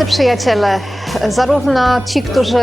Drodzy przyjaciele, zarówno ci, którzy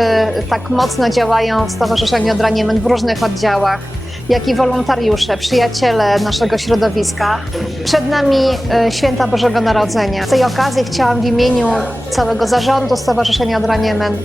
tak mocno działają w Stowarzyszeniu Odraniemen w różnych oddziałach, jak i wolontariusze, przyjaciele naszego środowiska. Przed nami e, Święta Bożego Narodzenia. Z tej okazji chciałam w imieniu całego zarządu Stowarzyszenia Odraniemen,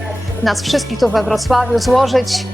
nas wszystkich tu we Wrocławiu, złożyć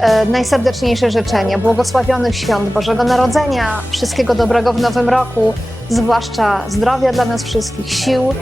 e, najserdeczniejsze życzenia błogosławionych świąt Bożego Narodzenia, wszystkiego dobrego w nowym roku, zwłaszcza zdrowia dla nas wszystkich, sił,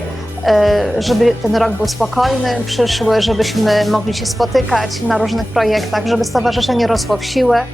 żeby ten rok był spokojny, przyszły, żebyśmy mogli się spotykać na różnych projektach, żeby stowarzyszenie rosło w siłę.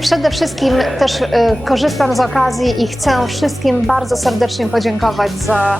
Przede wszystkim też e, korzystam z okazji i chcę wszystkim bardzo serdecznie podziękować za,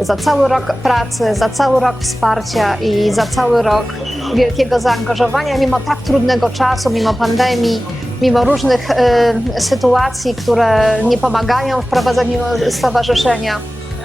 za cały rok pracy, za cały rok wsparcia i za cały rok wielkiego zaangażowania, mimo tak trudnego czasu, mimo pandemii, mimo różnych e, sytuacji, które nie pomagają w prowadzeniu stowarzyszenia.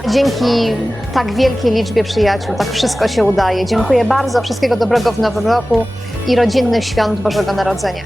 Dzięki tak wielkiej liczbie przyjaciół, tak wszystko się udaje. Dziękuję bardzo, wszystkiego dobrego w nowym roku i rodzinnych świąt Bożego Narodzenia.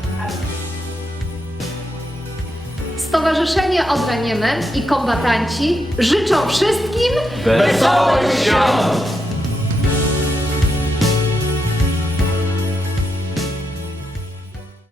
Stowarzyszenie Odra Niemen i kombatanci życzą wszystkim Wesołych świąt!